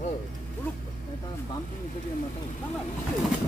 어. 물론 일단 남편이 저기 맞다. 나만 있어.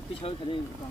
그때 잘 다니니까.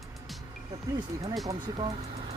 তো প্লিজ এখানে কমসে কম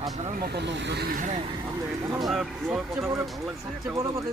আপনার মতো লোক যদি এখানে সবচেয়ে বড় কথা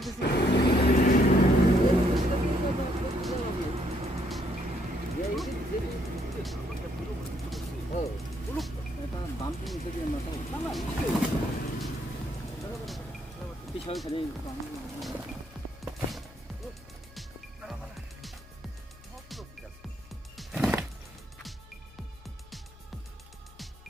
দাম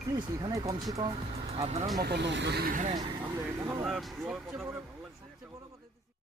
প্লিজ এখানে কমসে কম আপনার মতো লোক যদি এখানে